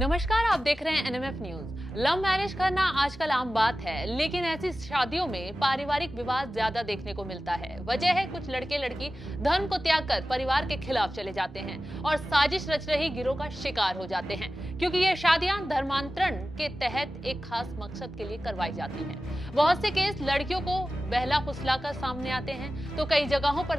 नमस्कार आप देख रहे हैं एनएमएफ न्यूज़ लव मैरिज करना आजकल आम बात है, लेकिन ऐसी शादियों में पारिवारिक विवाद ज़्यादा देखने को मिलता है। वजह है, कुछ लड़के लड़की धर्म को त्याग कर परिवार के खिलाफ चले जाते हैं और साजिश रच रही गिरोह का शिकार हो जाते हैं, क्योंकि ये शादियाँ धर्मांतरण के तहत एक खास मकसद के लिए करवाई जाती हैं। बहुत से केस लड़कियों को बहला फुसलाकर सामने आते हैं तो कई जगहों पर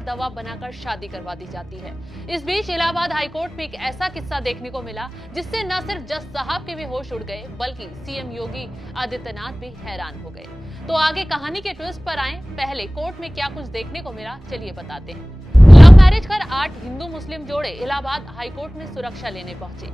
दबाव बनाकर शादी करवा दी जाती है। इस बीच इलाहाबाद हाईकोर्ट में एक ऐसा किस्सा देखने को मिला, जिससे न सिर्फ़ जज साहब के भी होश उड़ गए, बल्कि सीएम योगी आदित्यनाथ भी हैरान हो गए। तो आगे कहानी के ट्विस्ट पर आए। पहले कोर्ट में क्या कुछ देखने को मिला, चलिए बताते हैं। लव मैरिज कर आठ हिंदू मुस्लिम जोड़े इलाहाबाद हाईकोर्ट में सुरक्षा लेने पहुँचे।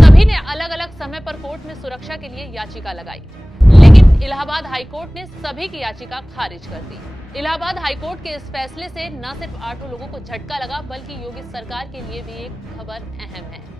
सभी ने अलग अलग समय पर कोर्ट में सुरक्षा के लिए याचिका लगाई। लेकिन इलाहाबाद हाईकोर्ट ने सभी की याचिका खारिज कर दी। इलाहाबाद हाईकोर्ट के इस फैसले से न सिर्फ़ आठों लोगों को झटका लगा, बल्कि योगी सरकार के लिए भी एक खबर अहम है।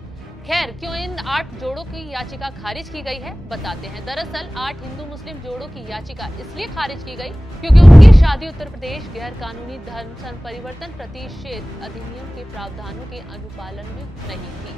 खैर, क्यों इन आठ जोड़ों की याचिका खारिज की गई है, बताते हैं। दरअसल, आठ हिंदू मुस्लिम जोड़ों की याचिका इसलिए खारिज की गई क्योंकि उनकी शादी उत्तर प्रदेश गैर कानूनी धर्म परिवर्तन प्रतिषेध अधिनियम के प्रावधानों के अनुपालन में नहीं थी।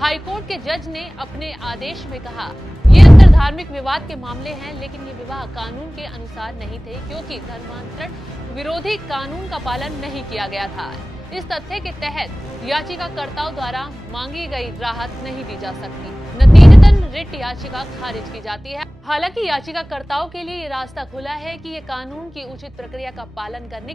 हाईकोर्ट के जज ने अपने आदेश में कहा, ये अंतर धार्मिक विवाद के मामले हैं, लेकिन ये विवाह कानून के अनुसार नहीं थे, क्योंकि धर्मांतरण विरोधी कानून का पालन नहीं किया गया था। इस तथ्य के तहत याचिकाकर्ताओं द्वारा मांगी गई राहत नहीं दी जा सकती। नतीजतन रिट याचिका खारिज की जाती है। हालाँकि याचिकाकर्ताओं के लिए ये रास्ता खुला है कि ये कानून की उचित प्रक्रिया का पालन करने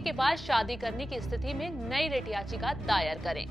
के बाद शादी करने की स्थिति में नई रिट याचिका दायर करें।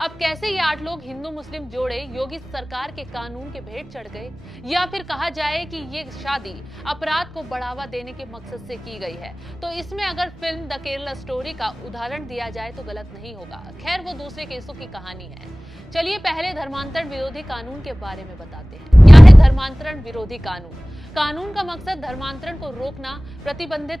अब कैसे ये आठ लोग हिंदू मुस्लिम जोड़े, योगी सरकार के कानून के भेंट चढ़ गए? या फिर कहा जाए कि ये शादी अपराध को बढ़ावा देने के मकसद से की गई है? तो इसमें अगर फ़िल्म द केरला स्टोरी का उदाहरण दिया जाए तो गलत नहीं होगा। खैर, वो दूसरे केसों की कहानी है। चलिए पहले धर्मांतरण विरोधी कानून के बारे में बताते हैं। क्या है धर्मांतरण विरोधी कानून? कानून का मकसद धर्मांतरण को रोकना, प्रतिबंधित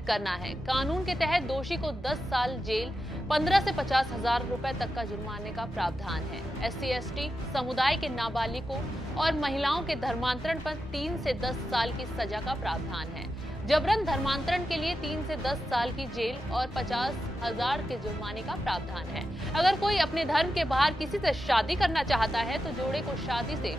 करना है। कानून के तहत दोषी को 10 साल जेल 15 से पचास हज़ार रुपए तक का जुर्माने का प्रावधान है। एस सी समुदाय के नाबालिगों और महिलाओं के धर्मांतरण पर तीन से दस साल की सजा का प्रावधान है। जबरन धर्मांतरण के लिए तीन से दस साल की जेल और पचास हज़ार के जुर्माने का प्रावधान है। अगर कोई अपने धर्म के बाहर किसी से शादी करना चाहता है तो जोड़े को शादी से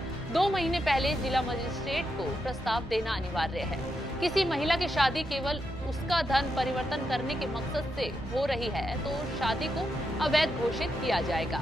दो महीने पहले जिला मजिस्ट्रेट को प्रस्ताव देना अनिवार्य है। किसी महिला की शादी केवल उसका धर्म परिवर्तन करने के मकसद से हो रही है तो शादी को अवैध घोषित किया जाएगा।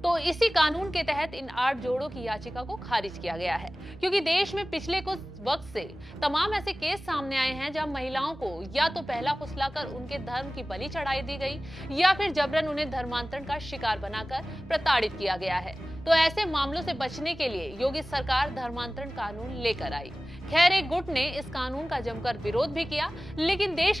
तो इसी कानून के तहत इन आठ जोड़ों की याचिका को खारिज किया गया है, क्योंकि देश में पिछले कुछ वक्त से तमाम ऐसे केस सामने आए हैं जब महिलाओं को या तो पहला फुसलाकर उनके धर्म की बलि चढ़ाई दी गई, या फिर जबरन उन्हें धर्मांतरण का शिकार बनाकर प्रताड़ित किया गया है। तो ऐसे मामलों से बचने के लिए योगी सरकार धर्मांतरण कानून लेकर आई। खैर, एक गुट ने इस कानून का जमकर विरोध भी किया, लेकिन देश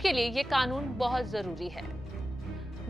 के लिए ये कानून बहुत ज़रूरी है।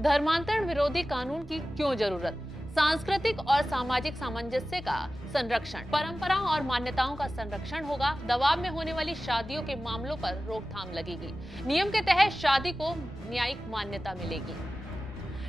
धर्मांतरण विरोधी कानून की क्यों ज़रूरत? सांस्कृतिक और सामाजिक सामंजस्य का संरक्षण, परंपराओं और मान्यताओं का संरक्षण होगा। दबाव में होने वाली शादियों के मामलों पर रोकथाम लगेगी। नियम के तहत शादी को न्यायिक मान्यता मिलेगी।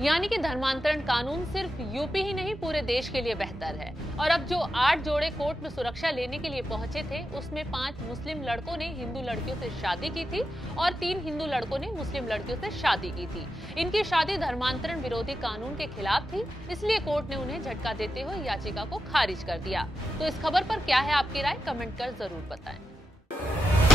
यानी कि धर्मांतरण कानून सिर्फ़ यूपी ही नहीं, पूरे देश के लिए बेहतर है। और अब जो आठ जोड़े कोर्ट में सुरक्षा लेने के लिए पहुँचे थे, उसमें पाँच मुस्लिम लड़कों ने हिंदू लड़कियों से शादी की थी और तीन हिंदू लड़कों ने मुस्लिम लड़कियों से शादी की थी। इनकी शादी धर्मांतरण विरोधी कानून के खिलाफ थी, इसलिए कोर्ट ने उन्हें झटका देते हुए याचिका को खारिज कर दिया। तो इस खबर पर क्या है आपकी राय, कमेंट कर ज़रूर बताएँ।